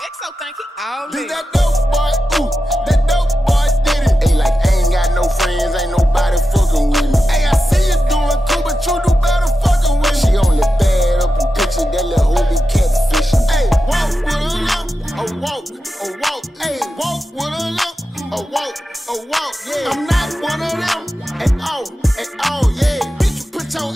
Exo think he all Did that dope boy, ooh, that dope boy did it. Ain't like I ain't got no friends, ain't nobody fucking with me. Hey, I see you doing cool, but you do better fucking with me. She only bad up in picture, that little hoe be catfishing. Hey, walk with a limp, a walk, a walk. Hey, walk with a limp, a walk, a walk. Yeah, I'm not one of them at all, at all. Yeah, bitch, you put your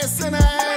ass in her ass,